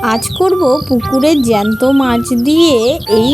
আজ করব পুকুরের জ্যান্ত মাছ দিয়ে এই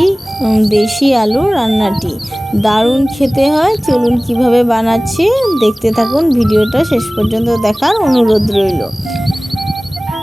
দেশি আলু রান্নাটি। দারুণ খেতে হয়। চলুন কীভাবে বানাচ্ছি দেখতে থাকুন। ভিডিওটা শেষ পর্যন্ত দেখার অনুরোধ রইল।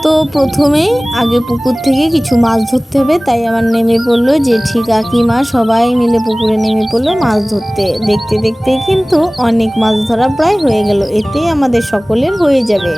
তো প্রথমেই আগে পুকুর থেকে কিছু মাছ ধরতে হবে, তাই আমার নেমে পড়ল যে জেঠি কাকিমা, সবাই মিলে পুকুরে নেমে পড়ল মাছ ধরতে। দেখতে দেখতে কিন্তু অনেক মাছ ধরা প্রায় হয়ে গেল। এতেই আমাদের সকলের হয়ে যাবে।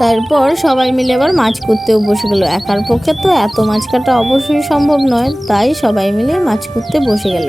তারপর সবাই মিলে আবার মাছ করতেও বসে গেল। একার পক্ষে তো এত মাছ কাটা অবশ্যই সম্ভব নয়, তাই সবাই মিলে মাছ করতে বসে গেল।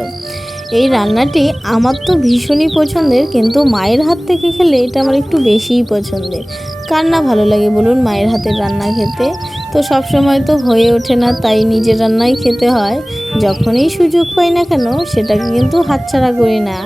এই রান্নাটি আমার তো ভীষণই পছন্দের, কিন্তু মায়ের হাত থেকে খেলে এটা আমার একটু বেশিই পছন্দের। কার না ভালো লাগে বলুন মায়ের হাতের রান্না খেতে? তো সব সময় তো হয়ে ওঠে না, তাই নিজের রান্নাই খেতে হয়। যখনই সুযোগ পাই না কেন, সেটাকে কিন্তু হাতছাড়া করি না।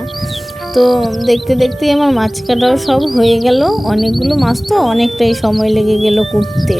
তো দেখতে দেখতে আমার মাছ কাটাও সব হয়ে গেল। অনেকগুলো মাছ তো অনেকটাই সময় লেগে গেল করতে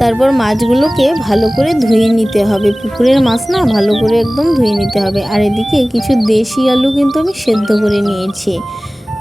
তারপর মাছগুলোকে ভালো করে ধুয়ে নিতে হবে। পুকুরের মাছ না ভালো করে একদম ধুয়ে নিতে হবে। আর এদিকে কিছু দেশি আলু কিন্তু আমি সেদ্ধ করে নিয়েছি।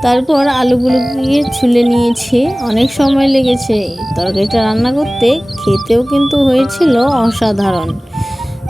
তারপর আলুগুলোকে ছুলে নিয়েছি। অনেক সময় লেগেছে। তরকারিটা রান্না করতে খেতেও কিন্তু হয়েছিল অসাধারণ।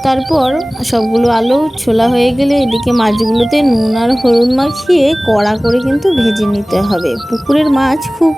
তারপর সবগুলো আলু ছোলা হয়ে গেলে এদিকে মাছগুলোতে নুন আর হলুদ মাখিয়ে কড়া করে কিন্তু ভেজে নিতে হবে। পুকুরের মাছ খুব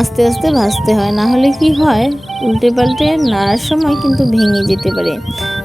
আস্তে আস্তে ভাজতে হয়, না হলে কি হয়, উল্টে পাল্টে নাড়ার সময় কিন্তু ভেঙে যেতে পারে।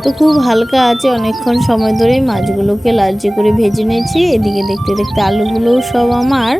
তো খুব হালকা আছে, অনেকক্ষণ সময় ধরে মাছগুলোকে লালচে করে ভেজে নিয়েছি। এদিকে দেখতে দেখতে আলুগুলোও সব আমার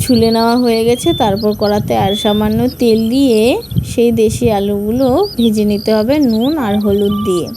ছুলে নেওয়া হয়ে গেছে। তারপর কড়াতে আর সামান্য তেল দিয়ে সেই দেশি আলুগুলো ভেজে নিতে হবে নুন আর হলুদ দিয়ে।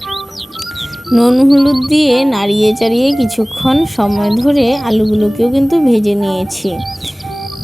নুন, হলুদ দিয়ে নাড়িয়ে চাড়িয়ে কিছুক্ষণ সময় ধরে আলুগুলোকেও কিন্তু ভেজে নিয়েছি।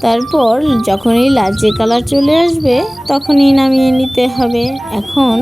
তারপর যখনই লালচে কালার চলে আসবে তখনই নামিয়ে নিতে হবে। এখন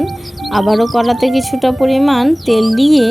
আবারও কড়াতে কিছুটা পরিমাণ তেল দিয়ে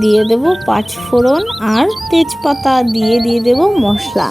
দিয়ে দেব পাঁচ ফোড়ন আর তেজপাতা দিয়ে দিয়ে দেব মশলা।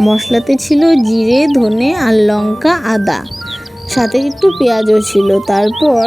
মশলাতে ছিল জিরে, ধনে আর লঙ্কা, আদা। সাথে একটু পেঁয়াজও ছিল। তারপর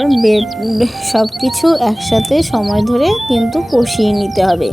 সব কিছু একসাথে সময় ধরে কিন্তু কষিয়ে নিতে হবে।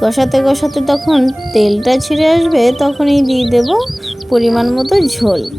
কষাতে কষাতে তখন তেলটা ছিঁড়ে আসবে, তখনই দিয়ে দেব পরিমাণ মতো ঝোল।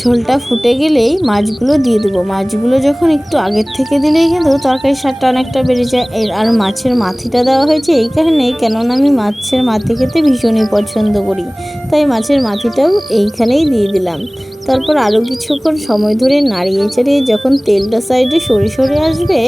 ঝোলটা ফুটে গেলেই মাছগুলো দিয়ে দেবো। মাছগুলো যখন একটু আগের থেকে দিলেই কিন্তু তরকারির স্বাদটা অনেকটা বেড়ে যায়। এর আর মাছের মাথিটা দেওয়া হয়েছে এই কারণে কেননা আমি মাছের মাথি খেতে ভীষণই পছন্দ করি। তাই মাছের মাথিটাও এইখানেই দিয়ে দিলাম। তারপর আরও কিছুক্ষণ সময় ধরে নাড়িয়ে চাড়িয়ে যখন তেলটা সাইডে সরে সরে আসবে,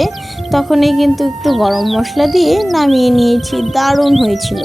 তখনই কিন্তু একটু গরম মশলা দিয়ে নামিয়ে নিয়েছি। দারুণ হয়েছিল।